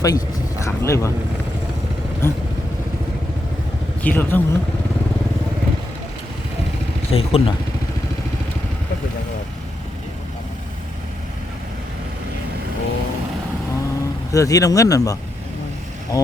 ไฟขาดเลยวะฮะขี่รถต้องนึกใส่คนวะก็เป็นยังไงโอ้อ๋อเสื้อสีน้ำเงินนั่นบ่อ๋อ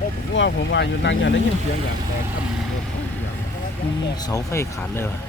ผมว่าผมว่าอยู่นั่งอย่างได้ยินเสียงอย่างแต่ทำรถอย่างอืมเสาไฟขาดเลยวะ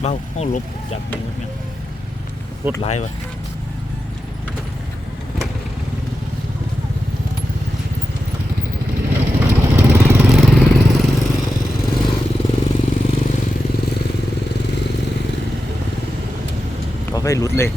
เบ้าห้อลบจากนี้วะเนี่ยรถหลายวะ ไฟหลุดเลย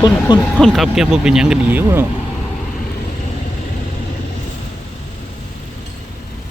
คนคนคนขับแกบ่เป็นหยังก็ดีอยู่เนาะ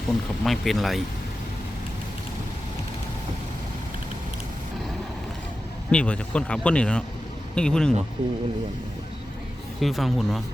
คนขับไม่เป็นไร นี่บ่จะคนขับคนนี้แหล้วเนาะนี่อีกผู้หนึงบ่ครูอ้วนคือฟังหุ่นวะย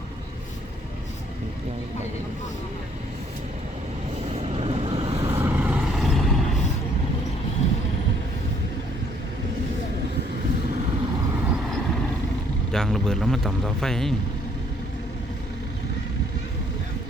างระเบิดแล้วมาต่ำเสาไฟนี่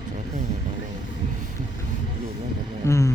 ใช้เครื่องของเราอยู่นั่นกันอืม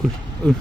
อุ๊ยอุ๊ย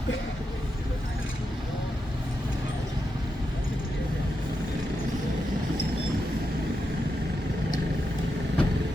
อุ๊ย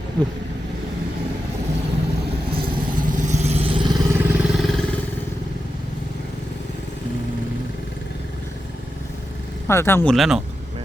อื มมาจากทางหุ่นแล้วเนาะแม่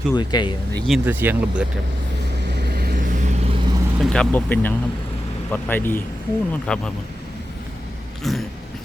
อยู่ใกล้ๆได้ยินแต่เสียงระเบิดครับเพิ่นครับบ่เป็นหยังครับ ปลอดภัยดีพูนมันครับครับผม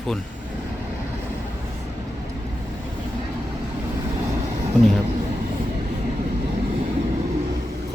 พูนคนนี้ครับ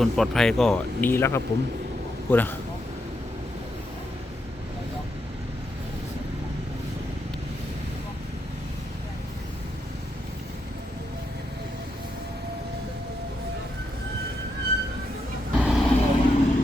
คนปลอดภัยก็ดีแล้วครับผมพูดนะ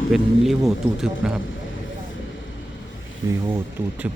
เป็นรีโวตู้ทึบนะครับรีโวตู้ทึบ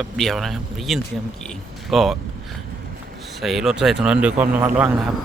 ป๊บเดียวนะครับได้ยินเสียงเมื่อกี้เองก็ใส่รถใส่ถนนด้วยความระมัดระวังนะครับ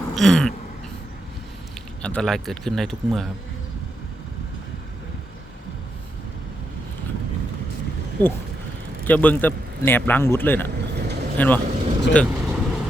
อันตรายเกิดขึ้นได้ทุกเมื่อครับอู้จะเบิ่งแต่แหนบหล้างรุดเลยน่ะ เห็นปะถึง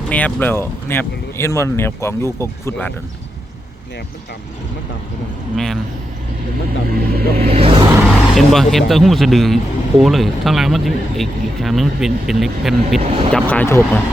แนบแล้วแนบเห็นว่าแนบกล่องอยู่ก็ฟุตบาทนั่นแนบมันต่ำมันต่ำกันแมนมันต่ำมันก็เห็นปะเห็นแต่หูสะดือ โผล่เลยทางหล่างมันจะอีกอีกทางนึงมันเป็นเป็นเล็กแผ่นปิดจับขาโชกนะ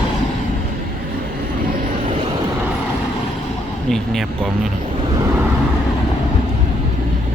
นี่แนบกล่องอยู่นะ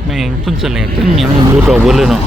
แม่งเพิ่งแสลกเพิ่งหยังรูดออกเบิดเลยเนาะ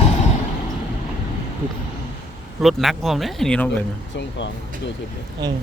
รถหนักพร้อมเนี่ยนี่เน้องเลยส่งของดูถึงเลยเออ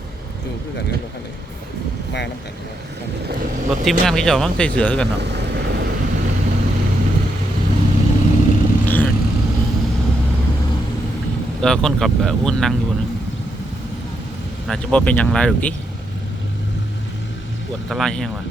ดูเพื่อกันกับรถคันนี้มาน้ำกันว่ารถทีมงานเขาเจ้ามั่งใส่เสือคือกันเนาะ แต่คนขับหุ่นนั่งอยู่นึงน่าจะบ่เป็นยังไรหรือกดิปวดตะไลแห้งว่ะ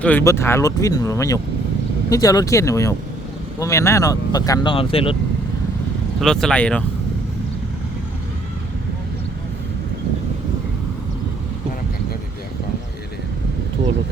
ก็เลยบดถารถวิ่นหรือมายกนี่จะเอารถเข็นหรือมายกว่าแม่นหน้าเนาะประกันต้องเอาเส้นรถรถสไลด์เนาะ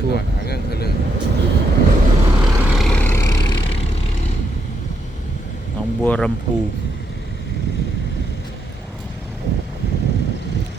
ทั่วหาเงินเธอเลยหนองบัวลำพู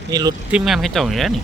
นี่รถทีมงานเขาเจ้าอย่างนี้นี่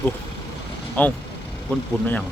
โอ้เอาคนปุ่นมาอย่าง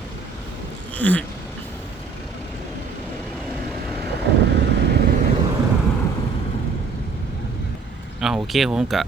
อ่าโอเคผมกะ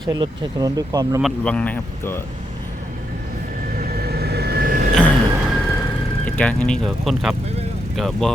ใช้รถใช้ถนนด้วยความระมัดระวังนะครับก็เหตุการณ์ครั้งนี้ก็คนขับก็บ่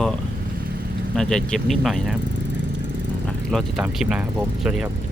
น่าจะเจ็บนิดหน่อยนะครับรอติดตามคลิปนะครับผม สวัสดีครับ